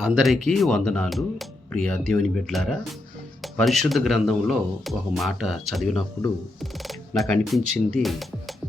అందరికీ వందనాలు ప్రియ దేవుని బిడ్డలారా. పరిశుద్ధ గ్రంథంలో ఒక మాట చదివినప్పుడు నాకు అనిపించింది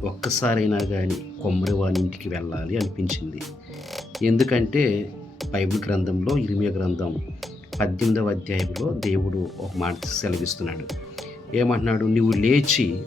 ఒక్కసారైనా కానీ కొమ్మరి వాని ఇంటికి వెళ్ళాలి అనిపించింది. ఎందుకంటే బైబిల్ గ్రంథంలో ఇరిమియ గ్రంథం పద్దెనిమిదవ అధ్యాయంలో దేవుడు ఒక మాట సెలవిస్తున్నాడు. ఏమంటున్నాడు? నీవు లేచి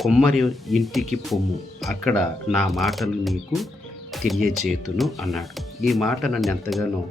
కొమ్మరి ఇంటికి పొమ్ము అక్కడ నా మాటలు నీకు తెలియజేతును అన్నాడు. ఈ మాట నన్ను ఎంతగానో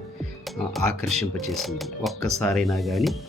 ఆకర్షింపచేసింది. ఒక్కసారైనా కానీ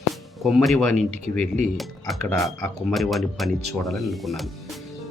కొమ్మరివాని ఇంటికి వెళ్ళి అక్కడ ఆ కొమ్మరివాని పని చూడాలని అనుకున్నాను.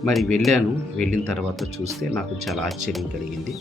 మరి వెళ్ళాను. వెళ్ళిన తర్వాత చూస్తే నాకు చాలా ఆశ్చర్యం కలిగింది.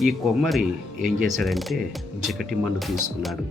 ఈ కొమ్మరి ఏం చేశాడంటే జిగటి మన్ను తీసుకున్నాడు.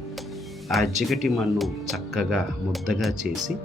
ఆ జిగటి మన్ను చక్కగా ముద్దగా చేసి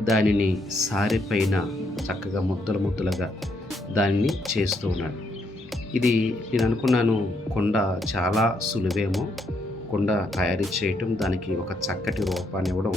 దానిని సారె పైన చక్కగా ముద్దలు ముద్దలుగా దాన్ని చేస్తూ ఉన్నాడు. ఇది నేను అనుకున్నాను కొండ చాలా సులువేమో లేకుండా తయారు చేయటం దానికి ఒక చక్కటి రూపాన్ని ఇవ్వడం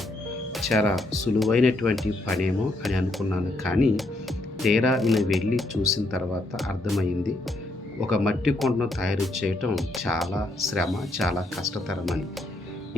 చాలా సులువైనటువంటి పనేమో అని అనుకున్నాను. కానీ తీరా నేను వెళ్ళి చూసిన తర్వాత అర్థమైంది ఒక మట్టి కొండను తయారు చేయటం చాలా శ్రమ చాలా కష్టతరమని.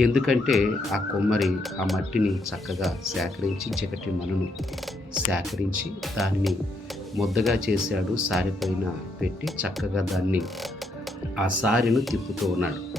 ఎందుకంటే ఆ కొమ్మరి ఆ మట్టిని చక్కగా సేకరించి చకటి మనను సేకరించి దానిని ముద్దగా చేశాడు సారిపోయిన పెట్టి చక్కగా దాన్ని ఆ సారిను తిప్పుతూ ఉన్నాడు.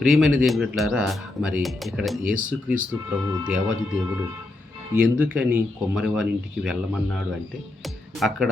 ప్రియమైన దేవుని బిడ్డలారా మరి ఇక్కడ యేసుక్రీస్తు ప్రభు దేవాది దేవుడు ఎందుకని కొమ్మరివాని ఇంటికి వెళ్ళమన్నాడు అంటే అక్కడ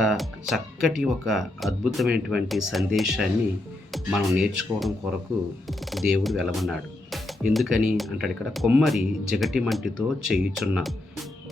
చక్కటి ఒక అద్భుతమైనటువంటి సందేశాన్ని మనం నేర్చుకోవడం కొరకు దేవుడు వెళ్ళమన్నాడు. ఎందుకని అంటాడు ఇక్కడ కొమ్మరి జగటి మంటితో చేయుచున్న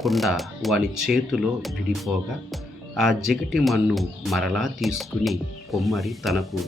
కుండ వాని చేతిలో విడిపోగా ఆ జగటి మన్ను మరలా తీసుకుని కొమ్మరి తనకు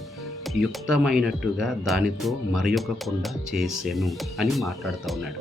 యుక్తమైనట్టుగా దానితో మరి కుండ చేసాను అని మాట్లాడుతూ ఉన్నాడు.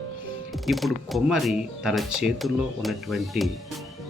ఇప్పుడు కుమ్మరి తన చేతుల్లో ఉన్నటువంటి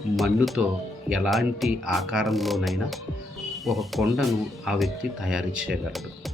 మన్నుతో ఎలాంటి ఆకారంలోనైనా ఒక కొండను ఆ వ్యక్తి తయారు చేయగలడు.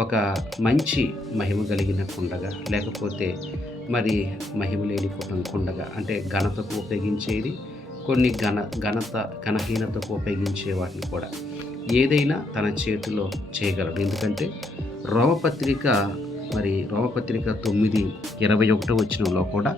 ఒక మంచి మహిమ కలిగిన కుండగా లేకపోతే మరి మహిమ లేని కొండగా కుండగా అంటే ఘనతకు ఉపయోగించేది కొన్ని ఘన ఘనత ఘనహీనతకు ఉపయోగించే వాటిని కూడా ఏదైనా తన చేతిలో చేయగలడు. ఎందుకంటే రోమపత్రిక మరి రోమపత్రిక తొమ్మిది ఇరవై ఒకటో వచ్చినంలో కూడా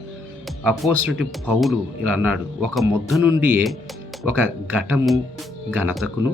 అపోసినటి పౌలు ఇలా అన్నాడు ఒక ముద్ద నుండియే ఒక ఘటము ఘనతకును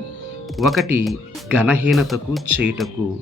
ఒకటి ఘనహీనతకు చేయుటకు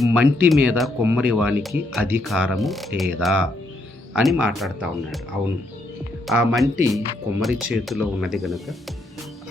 మంటి మీద కొమ్మరి వానికి అధికారము లేదా? అని మాట్లాడుతూ ఉన్నాడు. అవును. ఆ మంటి కుమ్మరి చేతిలో ఉన్నది కనుక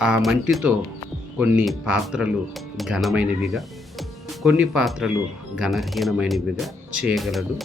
ఆ మంటితో కొన్ని పాత్రలు ఘనమైనవిగా కొన్ని పాత్రలు ఘనహీనమైనవిగా చేయగలడు.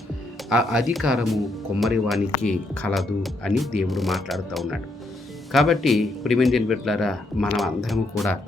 ఆ అధికారము కుమ్మరివానికి కలదు అని దేవుడు మాట్లాడుతూ ఉన్నాడు. కాబట్టి ప్రిమెండియన్ బిడ్డలారా మనం అందరము కూడా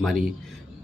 మరి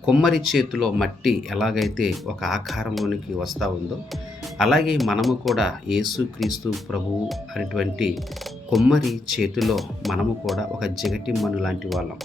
కొమ్మరి చేతిలో మట్టి ఎలాగైతే ఒక ఆకారంలోనికి వస్తూ ఉందో అలాగే మనము కూడా యేసుక్రీస్తు ప్రభువు అనేటువంటి కొమ్మరి చేతిలో మనము కూడా ఒక జగటి మను లాంటి వాళ్ళం.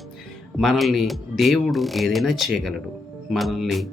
మనల్ని దేవుడు ఏదైనా చేయగలడు. మనల్ని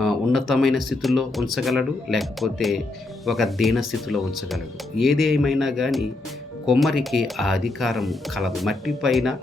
ఉన్నతమైన స్థితిలో ఉంచగలడు లేకపోతే ఒక దీన స్థితిలో ఉంచగలడు. ఏదేమైనా కానీ కొమ్మరికి ఆ అధికారం కలదు. మట్టి పైన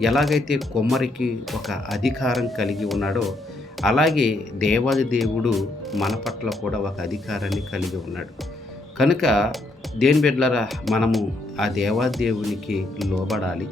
ఎలాగైతే కొమ్మరికి ఒక అధికారం కలిగి ఉన్నాడో అలాగే దేవాది దేవుడు మన పట్ల కూడా ఒక అధికారాన్ని కలిగి ఉన్నాడు. కనుక దేని బిడ్డలరా మనము ఆ దేవాదేవునికి లోబడాలి.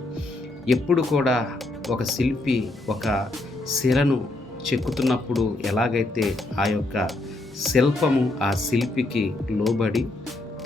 ఎప్పుడు కూడా ఒక శిల్పి ఒక శిలను చెక్కుతున్నప్పుడు ఎలాగైతే ఆ యొక్క శిల్పము ఆ శిల్పికి లోబడి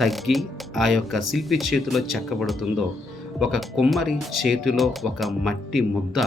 తగ్గి ఆ యొక్క శిల్పి చేతిలో చెక్కబడుతుందో ఒక కుమ్మరి చేతిలో ఒక మట్టి ముద్ద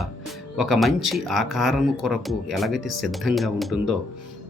ఒక మంచి ఆకారము కొరకు ఎలాగైతే సిద్ధంగా ఉంటుందో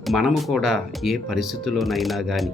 మనము కూడా ఏ పరిస్థితిలోనైనా కానీ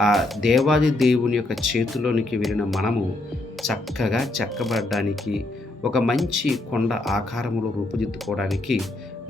ఆ దేవాది దేవుని యొక్క చేతిలోనికి వెళ్ళిన మనము చక్కగా చెక్కబడడానికి ఒక మంచి కొండ ఆకారములో రూపుదిద్దుకోవడానికి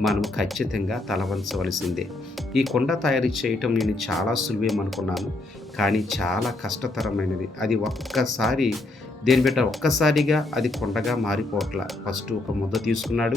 మనం ఖచ్చితంగా తలవంచవలసిందే. ఈ కొండ తయారు చేయటం నేను చాలా సులువేమనుకున్నాను కానీ చాలా కష్టతరమైనది. అది ఒక్కసారి దేని బిడ్డ ఒక్కసారిగా అది కొండగా మారిపోవట్ల. ఫస్ట్ ఒక ముద్ద తీసుకున్నాడు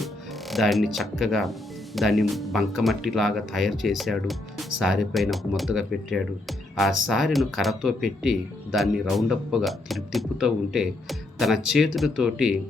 దాన్ని చక్కగా దాన్ని బంకమట్టిలాగా తయారు చేశాడు సారిపైన ఒక ముద్దగా పెట్టాడు. ఆ సారెను కర్రతో పెట్టి దాన్ని రౌండప్గా తిప్పుతూ ఉంటే తన చేతులతోటి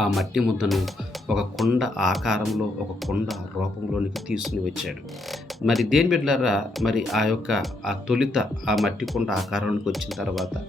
ఆ మట్టి ముద్దను ఒక కొండ ఆకారంలో ఒక కొండ రూపంలోనికి తీసుకుని వచ్చాడు. మరి దేని బిడ్డలారా మరి ఆ యొక్క ఆ తొలిత ఆ మట్టి కొండ ఆకారానికి వచ్చిన తర్వాత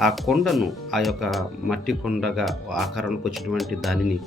ఆ కొండను ఆ యొక్క మట్టి కొండగా ఆకారానికి వచ్చినటువంటి దానిని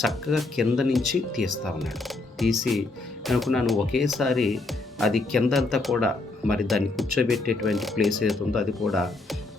చక్కగా కింద నుంచి తీస్తూ ఉన్నాడు. తీసి అనుకున్నాను ఒకేసారి అది కిందంతా కూడా మరి దాన్ని కూర్చోబెట్టేటువంటి ప్లేస్ ఏదైతే ఉందో అది కూడా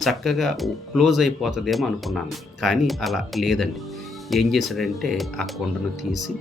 చక్కగా క్లోజ్ అయిపోతుందేమో అనుకున్నాను. కానీ అలా లేదండి. ఏం చేశాడంటే ఆ కొండను తీసి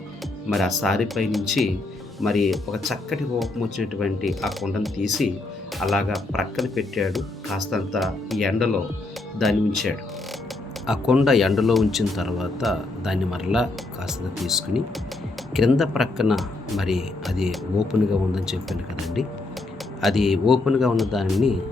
మరి ఆ సారిపై నుంచి మరి ఒక చక్కటి రూపం వచ్చినటువంటి ఆ కొండను తీసి అలాగా ప్రక్కన పెట్టాడు. కాస్తంత ఎండలో దాన్ని ఉంచాడు. ఆ కొండ ఎండలో ఉంచిన తర్వాత దాన్ని మరలా కాస్త తీసుకుని క్రింద ప్రక్కన మరి అది ఓపెన్గా ఉందని చెప్పాను కదండి. అది ఓపెన్గా ఉన్న దానిని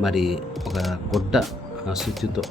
మరి ఒక గుడ్డ శుద్ధితో సుత్తితో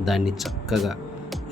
దాన్ని చక్కగా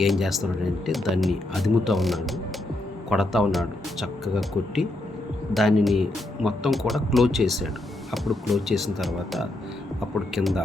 ఏం చేస్తున్నాడంటే దాన్ని అదుముతూ ఉన్నాడు కొడతా ఉన్నాడు చక్కగా కొట్టి దానిని మొత్తం కూడా క్లోజ్ చేశాడు. అప్పుడు క్లోజ్ చేసిన తర్వాత అప్పుడు కింద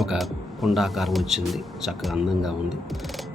ఒక కుండాకారం వచ్చింది. చక్కగా అందంగా ఉంది.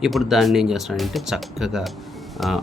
ఇప్పుడు దాన్ని ఏం చేస్తాడంటే చక్కగా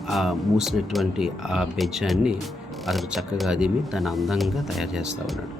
ఆ, మూసినటువంటి ఆ బెజ్జాన్ని అతను చక్కగా అదిమి దాన్ని అందంగా తయారు చేస్తూ ఉన్నాడు.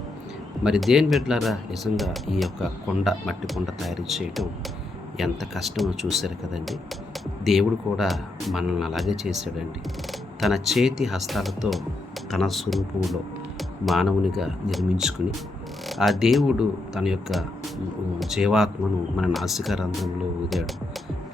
మరి దేని బిడ్డలారా నిజంగా ఈ యొక్క కొండ మట్టి కొండ తయారు చేయటం ఎంత కష్టమో చూశారు కదండి. దేవుడు కూడా మనల్ని అలాగే చేశాడండి. తన చేతి హస్తాలతో తన స్వరూపంలో మానవునిగా నిర్మించుకుని ఆ దేవుడు తన యొక్క జీవాత్మను మన నాసికారంధ్రంలో ఊదాడు.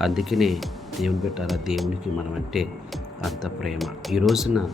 అందుకనే దేవుని పెట్టారా దేవునికి మనం అంటే అంత ప్రేమ. ఈ రోజున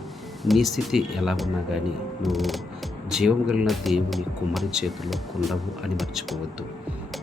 నీ స్థితి ఎలా ఉన్నా కానీ నువ్వు జీవం కలిగిన దేవుని కుమ్మరి చేతిలో కుండవు అని మర్చిపోవద్దు.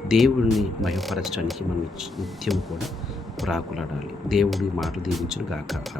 దేవుడిని మయపరచడానికి మనం నిత్యం కూడా ప్రాకులాడాలి. దేవుడి మాటలు దీవించును గాక